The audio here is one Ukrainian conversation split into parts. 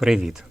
Привіт!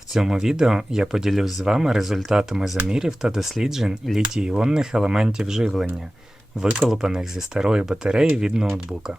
В цьому відео я поділюсь з вами результатами замірів та досліджень літій-іонних елементів живлення, виколупаних зі старої батареї від ноутбука.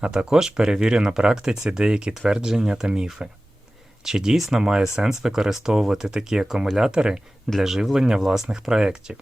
А також перевірю на практиці деякі твердження та міфи. Чи дійсно має сенс використовувати такі акумулятори для живлення власних проєктів?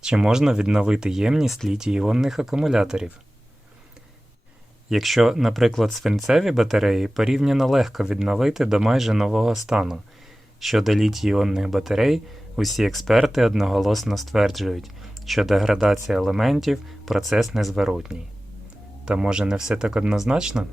Чи можна відновити ємність літій-іонних акумуляторів? Якщо, наприклад, свинцеві батареї порівняно легко відновити до майже нового стану. Щодо літій-іонних батарей, усі експерти одноголосно стверджують, що деградація елементів процес незворотній. Та може не все так однозначно?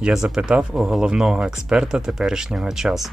Я запитав у головного експерта теперішнього часу.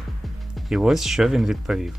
І ось що він відповів: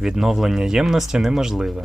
відновлення ємності неможливе,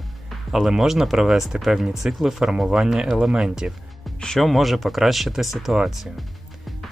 але можна провести певні цикли формування елементів що може покращити ситуацію.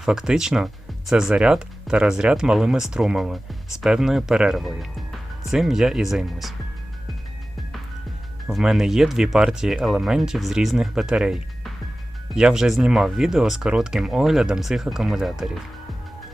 Фактично, це заряд та розряд малими струмами з певною перервою. Цим я і займусь. В мене є дві партії елементів з різних батарей. Я вже знімав відео з коротким оглядом цих акумуляторів.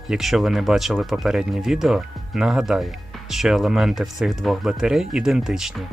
Якщо ви не бачили попереднє відео, нагадаю, що елементи в цих двох батарей ідентичні,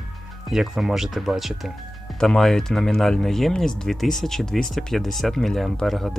як ви можете бачити та мають номінальну ємність 2250 мАч.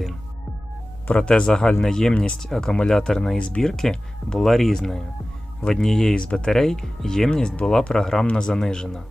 Проте загальна ємність акумуляторної збірки була різною. В однієї з батарей ємність була програмно занижена.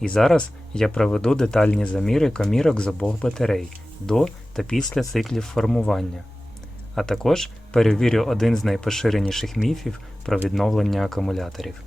І зараз я проведу детальні заміри комірок з обох батарей до та після циклів формування. А також перевірю один з найпоширеніших міфів про відновлення акумуляторів.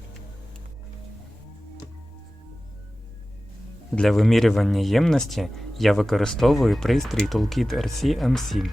Для вимірювання ємності я використовую пристрій Toolkit RC M7.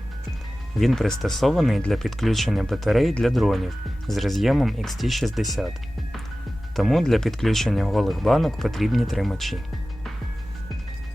Він пристосований для підключення батарей для дронів з роз'ємом XT60. Тому для підключення голих банок потрібні тримачі.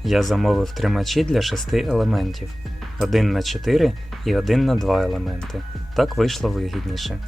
Я замовив тримачі для 6 елементів 1 на 4 і 1 на 2 елементи. Так вийшло вигідніше.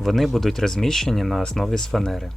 Вони будуть розміщені на основі з фанери.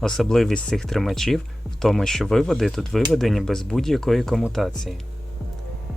Особливість цих тримачів в тому, що виводи тут виведені без будь-якої комутації.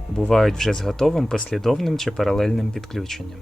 Бувають вже з готовим послідовним чи паралельним підключенням.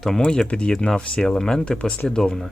Тому я під'єднав всі елементи послідовно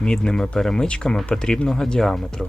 мідними перемичками потрібного діаметру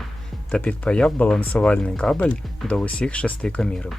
та підпаяв балансувальний кабель до усіх шести комірок.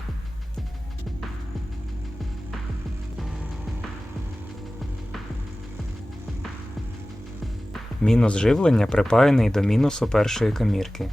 Мінус живлення припаяний до мінусу першої комірки,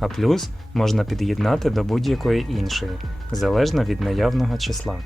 а плюс можна під'єднати до будь-якої іншої, залежно від наявного числа.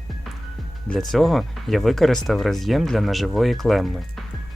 Для цього я використав роз'єм для ноживої клемми.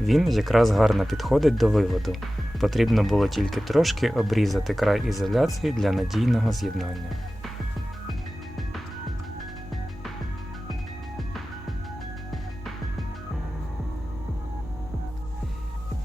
Він якраз гарно підходить до виводу. Потрібно було тільки трошки обрізати край ізоляції для надійного з'єднання.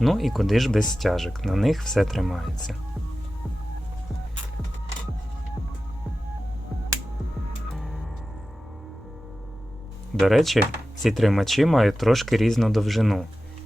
Ну і куди ж без стяжок, на них все тримається. До речі, ці тримачі мають трошки різну довжину,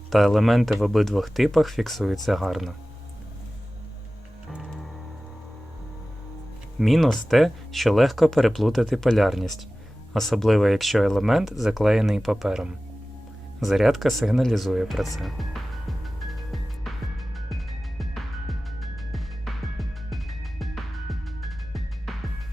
та елементи в обидвох типах фіксуються гарно. Мінус те, що легко переплутати полярність, особливо якщо елемент заклеєний папером. Зарядка сигналізує про це.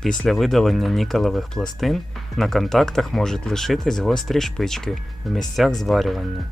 Після видалення нікелевих пластин на контактах можуть лишитись гострі шпички в місцях зварювання.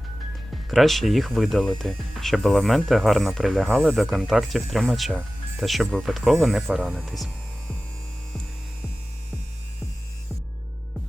Краще їх видалити, щоб елементи гарно прилягали до контактів тримача та щоб випадково не поранитись.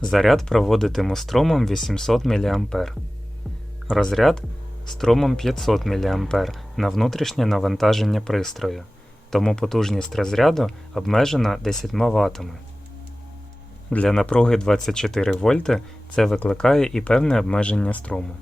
Заряд проводитиму струмом 800 мА. Розряд струмом 500 мА на внутрішнє навантаження пристрою тому потужність розряду обмежена 10 Вт. Для напруги 24 В це викликає і певне обмеження струму.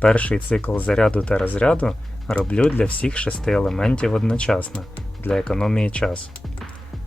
Перший цикл заряду та розряду роблю для всіх шести елементів одночасно для економії часу.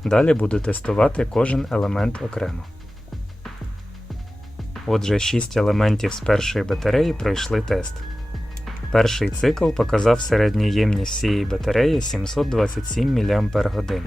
Далі буду тестувати кожен елемент окремо. Отже, 6 елементів з першої батареї пройшли тест. Перший цикл показав середню ємність всієї батареї 727 мАч.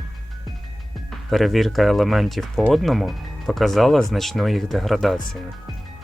Перевірка елементів по одному показала значну їх деградацію.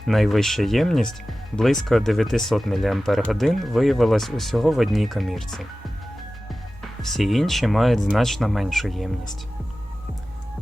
Найвища ємність близько 900 мАч виявилась усього в одній комірці. Всі інші мають значно меншу ємність.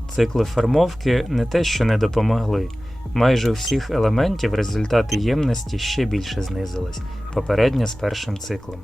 Цикли формовки не те, що не допомогли. Майже у всіх елементів результати ємності ще більше знизились, попередньо з першим циклом.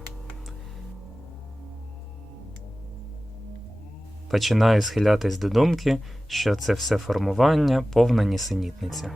Починаю схилятись до думки, що це все формування повна нісенітниця.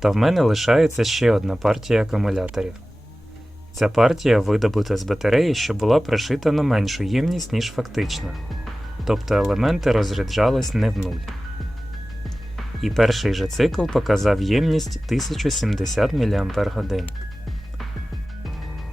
Та в мене лишається ще одна партія акумуляторів. Ця партія видобута з батареї, що була пришита на меншу ємність, ніж фактична, тобто елементи розряджались не в нуль. І перший же цикл показав ємність 1070 мАч.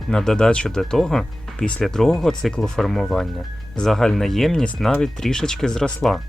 На додачу до того, після другого циклу формування загальна ємність навіть трішечки зросла.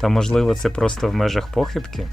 Та можливо це просто в межах похибки?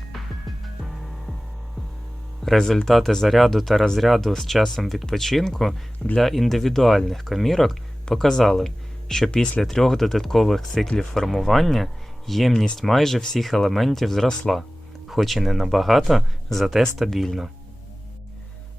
Результати заряду та розряду з часом відпочинку для індивідуальних комірок показали, що після трьох додаткових циклів формування ємність майже всіх елементів зросла, хоч і не набагато, зате стабільно.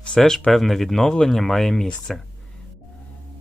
Все ж певне відновлення має місце.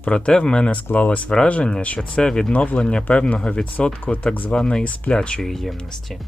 Проте в мене склалось враження, що це відновлення певного відсотку так званої сплячої ємності,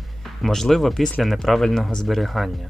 можливо, після неправильного зберігання.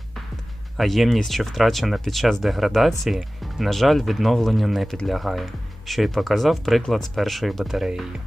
А ємність, що втрачена під час деградації, на жаль, відновленню не підлягає, що й показав приклад з першою батареєю.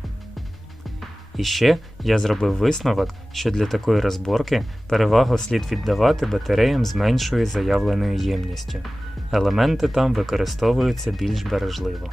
І ще я зробив висновок, що для такої розборки перевагу слід віддавати батареям з меншою заявленою ємністю. Елементи там використовуються більш бережливо.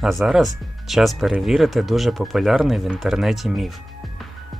А зараз час перевірити дуже популярний в інтернеті міф.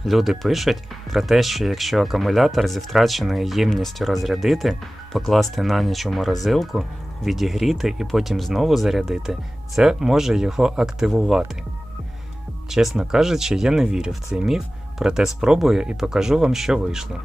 Люди пишуть про те, що якщо акумулятор зі втраченою ємністю розрядити, покласти на ніч у морозилку, відігріти і потім знову зарядити, це може його активувати. Чесно кажучи, я не вірю в цей міф, проте спробую і покажу вам, що вийшло.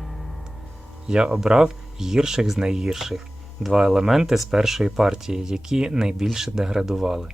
Я обрав гірших з найгірших два елементи з першої партії, які найбільше деградували.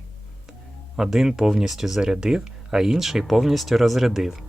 Один повністю зарядив, а інший повністю розрядив.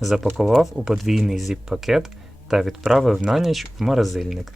Запакував у подвійний зіп-пакет та відправив на ніч в морозильник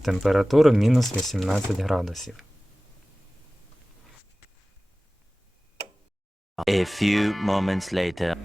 в температуру мінус 18 градусів. A few moments later.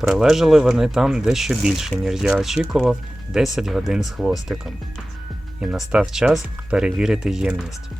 Пролежали вони там дещо більше, ніж я очікував, 10 годин з хвостиком. І настав час перевірити ємність.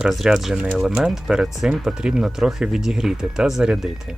Розряджений елемент перед цим потрібно трохи відігріти та зарядити.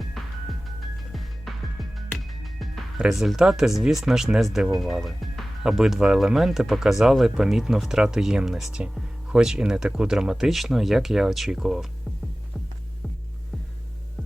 Результати, звісно ж, не здивували. Обидва елементи показали помітну втрату ємності, хоч і не таку драматичну, як я очікував.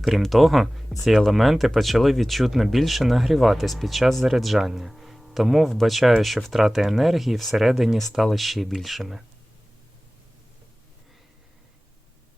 Крім того, ці елементи почали відчутно більше нагріватись під час заряджання, тому вбачаю, що втрати енергії всередині стали ще більшими.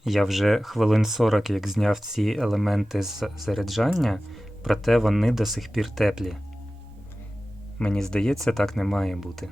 Я вже хвилин 40 як зняв ці елементи з заряджання, проте вони до сих пір теплі. Мені здається, так не має бути.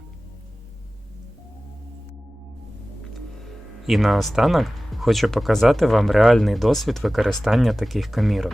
І наостанок хочу показати вам реальний досвід використання таких комірок.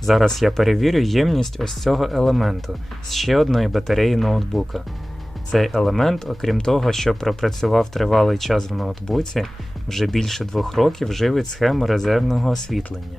Зараз я перевірю ємність ось цього елементу з ще одної батареї ноутбука. Цей елемент, окрім того, що пропрацював тривалий час в ноутбуці, вже більше двох років живить схему резервного освітлення.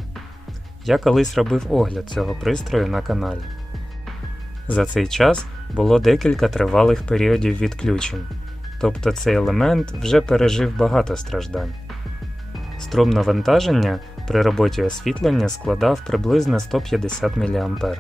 Я колись робив огляд цього пристрою на каналі. За цей час було декілька тривалих періодів відключень, тобто цей елемент вже пережив багато страждань. Струм навантаження при роботі освітлення складав приблизно 150 мА,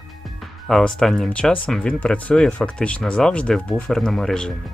а останнім часом він працює фактично завжди в буферному режимі.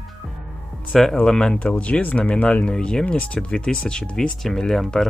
Це елемент LG з номінальною ємністю 2200 мАч.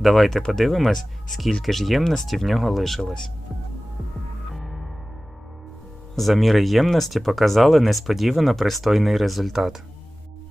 Давайте подивимось, скільки ж ємності в нього лишилось. Заміри ємності показали несподівано пристойний результат.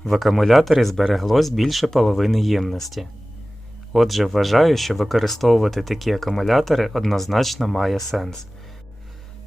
В акумуляторі збереглось більше половини ємності. Отже, вважаю, що використовувати такі акумулятори однозначно має сенс.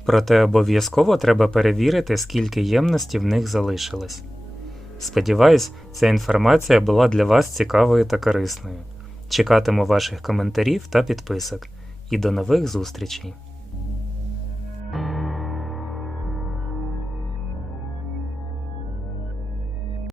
Проте обов'язково треба перевірити, скільки ємності в них залишилось. Сподіваюсь, ця інформація була для вас цікавою та корисною. Чекатиму ваших коментарів та підписок. І до нових зустрічей!